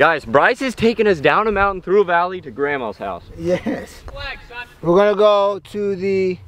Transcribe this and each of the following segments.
Guys, Bryce is taking us down a mountain through a valley to grandma's house. Yes. We're gonna go to the.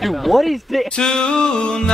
Dude, what is this? Tonight,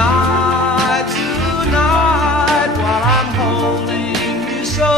tonight, while I'm holding you so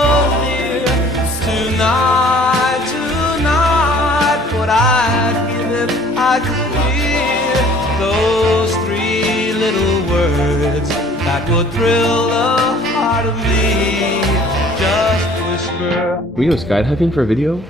near. Tonight, tonight, what I'd give if I could hear those three little words that would thrill the heart of me. Just whisper. We go skydiving for a video?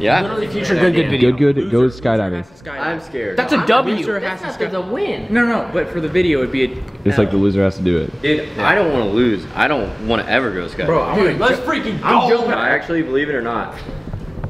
Yeah. Literally future good good video. Good, good, go skydiving. I'm scared. That's a W. Loser That's has not to the, the win. No, no, but for the video, it'd be a. It's like the loser has to do it. Dude, I don't want to lose. I don't want to ever go skydiving. Bro, I'm Dude, gonna. let's freaking go. I'm jumping. I actually believe it or not,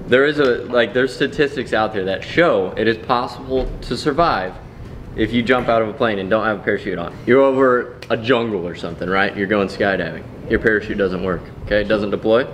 there is a like there's statistics out there that show it is possible to survive if you jump out of a plane and don't have a parachute on. You're over a jungle or something, right? You're going skydiving. Your parachute doesn't work. Okay, it doesn't deploy.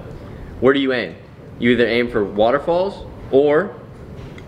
Where do you aim? You either aim for waterfalls or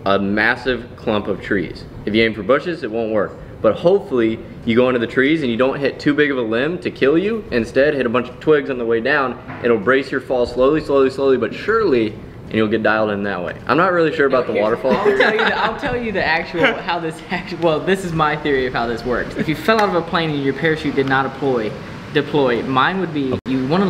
a massive clump of trees. If you aim for bushes, it won't work. But hopefully you go into the trees and you don't hit too big of a limb to kill you. Instead, hit a bunch of twigs on the way down. It'll brace your fall slowly, slowly, slowly, but surely, and you'll get dialed in that way. I'm not really sure about the waterfall I'll tell you. The, I'll tell you the actual how this actually. Well, this is my theory of how this works. If you fell out of a plane and your parachute did not deploy, deploy, mine would be you want to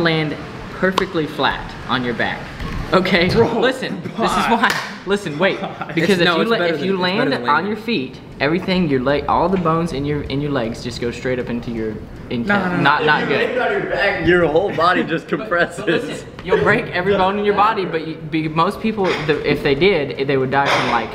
land perfectly flat on your back. Okay, listen. This is why. Listen, wait. Because if no, you la- if you it's better land on your feet, everything your leg, all the bones in your in your legs just go straight up into your. In, No, no, no. Not not good. on your back, your whole body just compresses. Listen, you'll break every bone in your body, but you, be, most people, the, if they did, they would die from like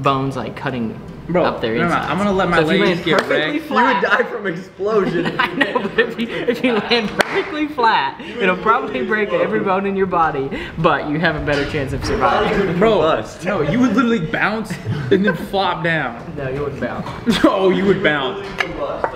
bones like cutting Bro, up their no, no. I'm gonna let my so if you legs land get perfectly wrecked. you would die from explosion. I know, but if you, if you land perfectly flat, it'll probably break every bone in your body, but you have a better chance of surviving. Bro, Combust. no, you would literally bounce and then flop down. No, you wouldn't bounce. Oh, you would bounce.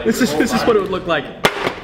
This is oh this is what it would look like.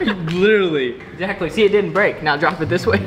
Literally. Exactly. See, it didn't break. Now drop it this way.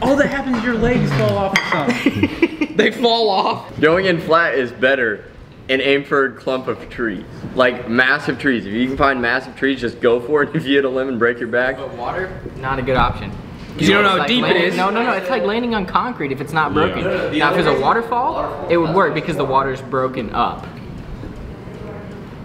All that happens is your legs fall off or something. they fall off. Going in flat is better and aim for a clump of trees. Like massive trees. If you can find massive trees, just go for it. If you hit a limb and break your back. But water, not a good option. You don't know how like deep it landing- is. No, no, no. It's like landing on concrete if it's not broken. Now, if it's a waterfall, it would work because the water's broken up.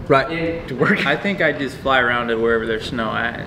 Right. To work. I think I just fly around to wherever there's snow at.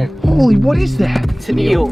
Holy, what is that? It's an eel.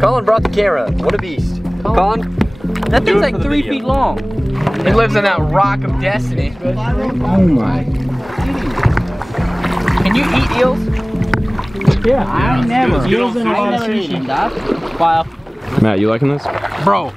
Colin brought the camera. What a beast. Colin, That thing's like three video. feet long. It lives on that rock of destiny. Oh my. Can you eat eels? Yeah, I never. Eels and I never eaten that. Wow. Matt, you liking this? Bro,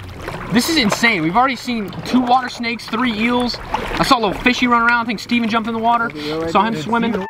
this is insane. We've already seen two water snakes, three eels. I saw a little fishy run around. I think Stephen jumped in the water. Saw him swimming.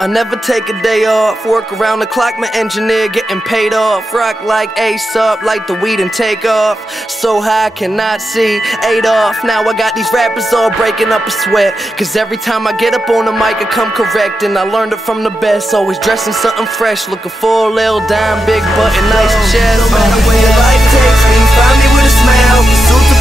I never take a day off, work around the clock, my engineer getting paid off. Rock like Ace up, like the weed and take off. So high, I cannot see eight off. Now I got these rappers all breaking up a sweat. Cause every time I get up on the mic, I come correct. And I learned it from the best, always dressing something fresh. Looking for a little dime, big butt and nice chest. No matter where life takes me, find me with a smile. Soon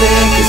think